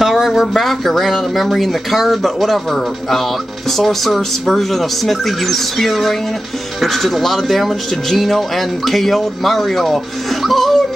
Alright, we're back. I ran out of memory in the card, but whatever. Uh, the Sorcerer's version of Smithy used Spear Rain, which did a lot of damage to Geno and KO'd Mario. Oh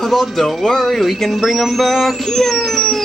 no! But don't worry, we can bring him back. Yay!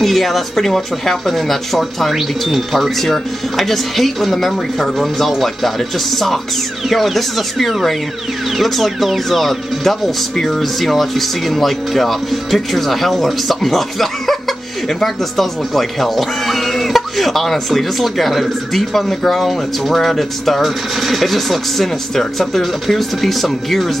Yeah, that's pretty much what happened in that short time between parts here. I just hate when the memory card runs out like that. It just sucks. Yo, this is a Spear Rain. It looks like those uh, devil spears, you know, that you see in like uh, pictures of hell or something like that. in fact, this does look like hell. Honestly, just look at it. It's deep on the ground, it's red, it's dark. It just looks sinister, except there appears to be some gears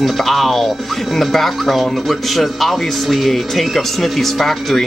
in the ow, in the background, which is obviously a take of Smithy's factory.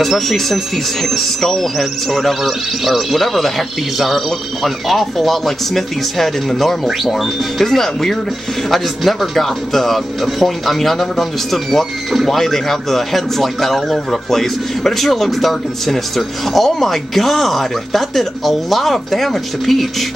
Especially since these skull heads or whatever, or whatever the heck these are, look an awful lot like Smithy's head in the normal form. Isn't that weird? I just never got the, the point, I mean, I never understood what, why they have the heads like that all over the place, but it sure looks dark and sinister. Oh my god! God! That did a lot of damage to Peach!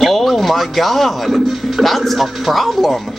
Oh my god! That's a problem!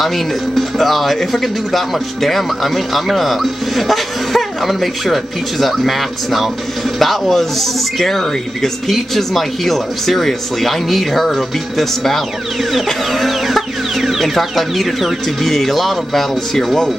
I mean, uh, if I can do that much damage, I mean, I'm gonna... I'm gonna make sure that Peach is at max now. That was scary, because Peach is my healer, seriously. I need her to beat this battle. In fact, I've needed her to beat a lot of battles here, whoa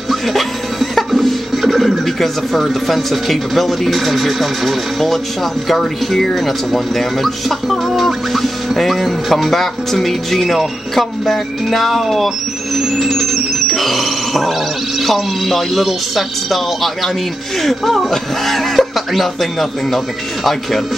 because of her defensive capabilities, and here comes a little bullet shot guard here, and that's a one damage. and come back to me, Geno. Come back now. Oh, come, my little sex doll. I, I mean, oh. nothing, nothing, nothing. I kid.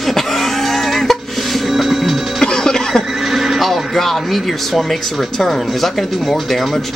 oh god, Meteor Swarm makes a return. Is that to do more damage?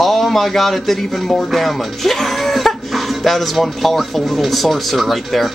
Oh my god, it did even more damage. That is one powerful little sorcerer right there.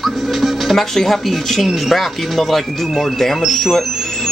I'm actually happy he changed back, even though that I can do more damage to it,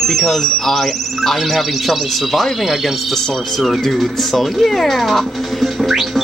because I I'm having trouble surviving against the sorcerer dude, so yeah!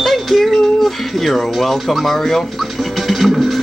Thank you! You're welcome, Mario.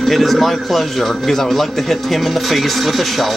it is my pleasure, because I would like to hit him in the face with a shell.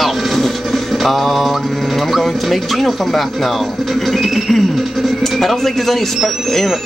Oh. Um, I'm going to make Geno come back now. I don't think there's any spe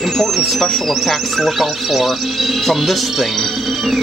important special attacks to look out for from this thing.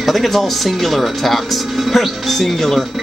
I think it's all singular attacks. singular.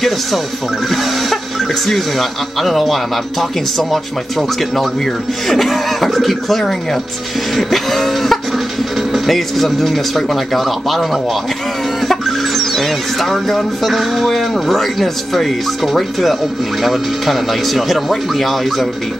Get a cell phone. Excuse me, I, I, don't know why, I'm, I'm talking so much my throat's getting all weird. I have to keep clearing it. Maybe it's because I'm doing this right when I got up, I don't know why. And Star Gun for the win, right in his face. Go right through that opening. That would be kind of nice. You know, hit him right in the eyes. That would be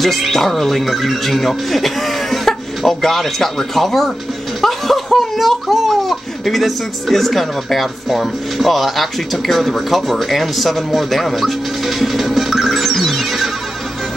just darling of you, Geno. oh god, it's got recover? Oh no! Maybe this is, is, kind of a bad form. Oh, that actually took care of the recover and 7 more damage.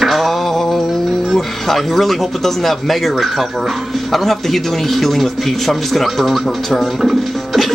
Oh, I really hope it doesn't have Mega Recover. I don't have to do any healing with Peach, I'm just gonna burn her turn.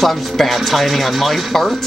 That bad timing on my part.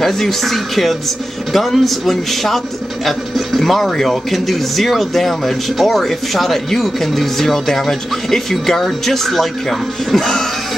As you see, kids, guns, when shot at Mario, can do zero damage, or if shot at you, can do zero damage if you guard just like him.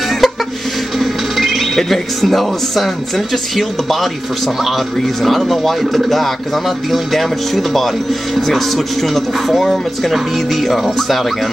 It makes no sense, and it just healed the body for some odd reason. I don't know why it did that, because I'm not dealing damage to the body. It's going to switch to another form, it's going to be the... Oh, it's that again.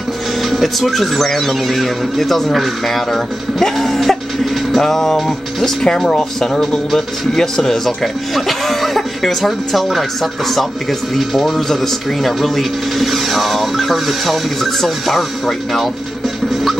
It switches randomly, and it doesn't really matter. um, is this camera off-center a little bit? Yes, it is, okay. it was hard to tell when I set this up, because the borders of the screen are really um, hard to tell because it's so dark right now.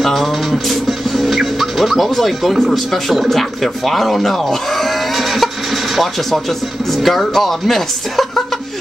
Um... What, what was I going for a special attack there for? I don't know. watch this, watch this. This guard. Oh, I missed.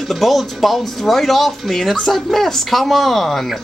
the bullets bounced right off me and it said miss. Come on.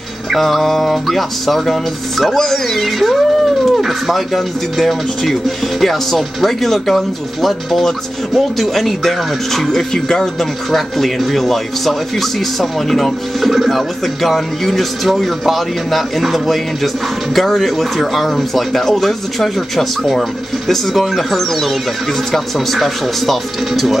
Uh, yeah, Star Gun is away! Woo! My guns do damage to you. Yeah, so regular guns with lead bullets won't do any damage to you if you guard them correctly in real life. So if you see someone, you know, uh, with a gun, you can just throw your body in that in the way and just guard it with your arms like that. Oh, there's the treasure chest form. This is going to hurt a little bit because it's got some special stuff to, to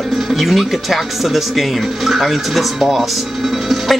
it. Unique attacks to this game. I mean, to this boss.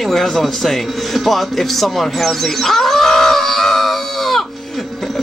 Anyway, as I was saying, but if someone has a ah!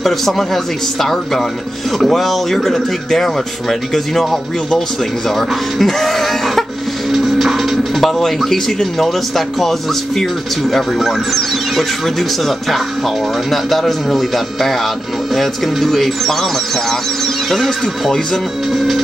But if someone has a star gun, well, you're gonna take damage from it because you know how real those things are. By the way, in case you didn't notice, that causes fear to everyone, which reduces attack power, and that, that isn't really that bad. It's going to do a bomb attack. Doesn't this do poison?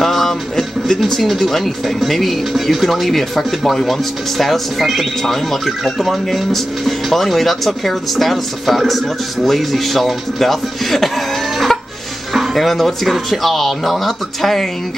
Um, it didn't seem to do anything. Maybe you can only be affected by one status effect at a time, like in Pokemon games? Well, anyway, that took care of the status effects. Let's just lazy shell them to death. and what's he gonna change? Oh, no, not the tank!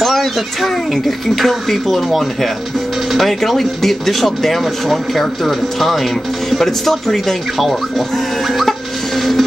Why the tank? It can kill people in one hit. I mean, it can only dish out damage to one character at a time, but it's still pretty dang powerful.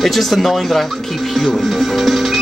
it's just annoying that I have to keep healing.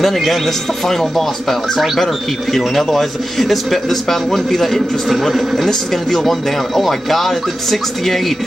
And then again, this is the final boss battle, so I better keep healing, otherwise this this battle wouldn't be that interesting, would it? And this is gonna deal one damage. Oh my god, it did 68!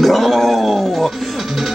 No!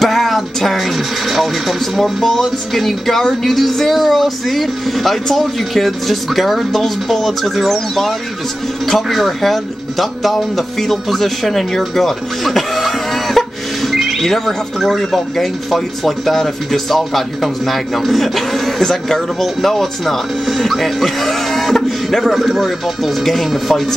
Bad tank! Oh, here comes some more bullets. Can you guard you do zero? See? I told you kids, just guard those bullets with your own body. Just cover your head, duck down the fetal position, and you're good. you never have to worry about gang fights like that if you just, oh god, here comes Magnum. Is that guardable? No, it's not. you never have to worry about those gang fights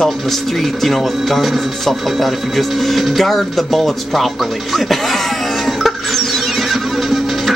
out in the street, you know, with guns and stuff like that if you just guard the bullets properly.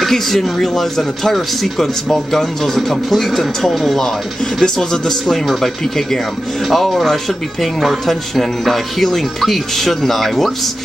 In case you didn't realize, that entire sequence about guns was a complete and total lie. This was a disclaimer by PK Gam. Oh, and I should be paying more attention and uh, healing Peach, shouldn't I? Whoops.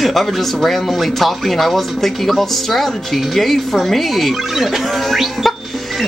I was just randomly talking and I wasn't thinking about strategy. Yay for me!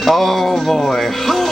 oh boy.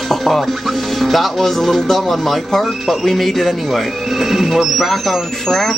that was a little dumb on my part, but we made it anyway. We're back on track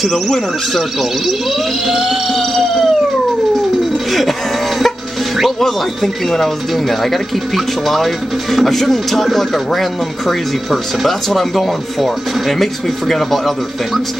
to the winner circle. what was I thinking when I was doing that? I gotta keep Peach alive. I shouldn't talk like a random crazy person, but that's what I'm going for. And it makes me forget about other things.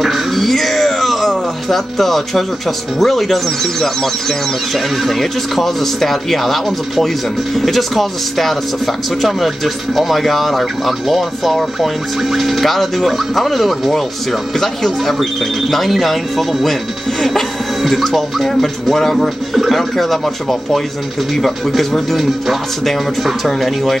Yeah! That uh, treasure chest really doesn't do that much damage to anything. It just causes stat- yeah, that one's a poison. It just causes status effects, which I'm gonna just- oh my god, I, am low on flower points. Gotta do it- I'm gonna do a royal Syrup, because that heals everything. 99 for the win. the 12 damage, whatever. I don't care that much about poison because we because we're doing lots of damage per turn anyway.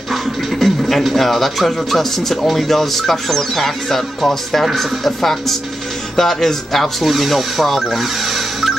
and uh, that treasure chest, since it only does special attacks that cause status effects, that is absolutely no problem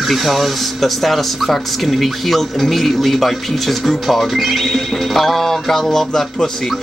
because the status effects can be healed immediately by Peach's group hug. Oh, gotta love that pussy.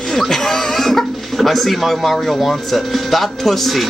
I see my Mario wants it. That pussy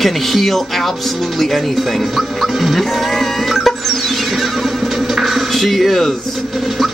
can heal absolutely anything. she is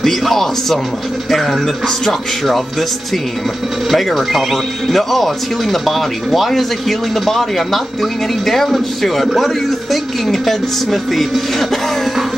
the awesome and structure of this team. Mega Recover. No, oh, it's healing the body. Why is it healing the body? I'm not doing any damage to it. What are you thinking, Head Smithy?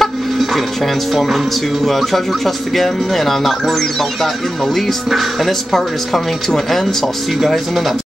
gonna transform into a treasure chest again, and I'm not worried about that in the least. And this part is coming to an end, so I'll see you guys in the next